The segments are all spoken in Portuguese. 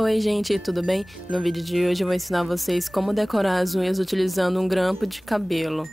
Oi gente, tudo bem? No vídeo de hoje eu vou ensinar vocês como decorar as unhas utilizando um grampo de cabelo.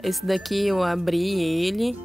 Esse daqui eu abri ele,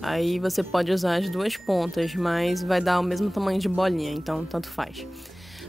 aí você pode usar as duas pontas, mas vai dar o mesmo tamanho de bolinha, então tanto faz.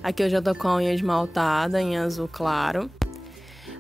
Aqui eu já tô com a unha esmaltada em azul claro.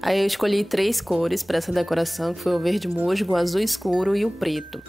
Aí eu escolhi três cores para essa decoração, que foi o verde musgo, o azul escuro e o preto.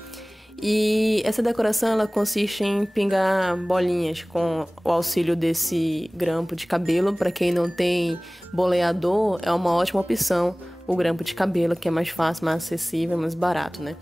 E essa decoração ela consiste em pingar bolinhas com o auxílio desse grampo de cabelo. Para quem não tem boleador, é uma ótima opção o grampo de cabelo, que é mais fácil, mais acessível, mais barato, né?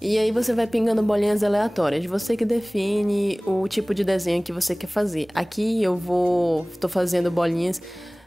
E aí você vai pingando bolinhas aleatórias. Você que define o tipo de desenho que você quer fazer. Aqui eu vou, estou fazendo bolinhas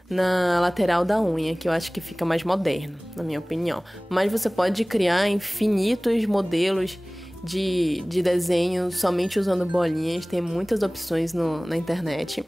na lateral da unha, que eu acho que fica mais moderno, na minha opinião. Mas você pode criar infinitos modelos de, de desenho somente usando bolinhas, tem muitas opções no, na internet.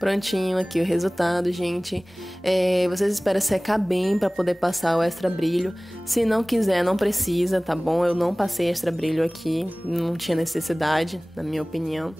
Prontinho aqui o resultado, gente. É, vocês esperam secar bem para poder passar o extra brilho. Se não quiser, não precisa, tá bom? Eu não passei extra brilho aqui, não tinha necessidade, na minha opinião.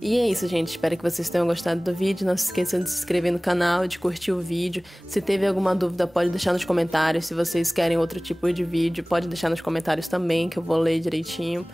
E é isso, gente. Espero que vocês tenham gostado do vídeo. Não se esqueçam de se inscrever no canal, de curtir o vídeo. Se teve alguma dúvida, pode deixar nos comentários. Se vocês querem outro tipo de vídeo, pode deixar nos comentários também, que eu vou ler direitinho.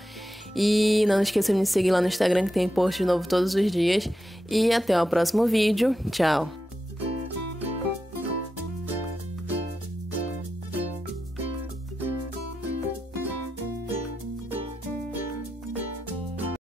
E não esqueça de me seguir lá no Instagram que tem post novo todos os dias. E até o próximo vídeo. Tchau!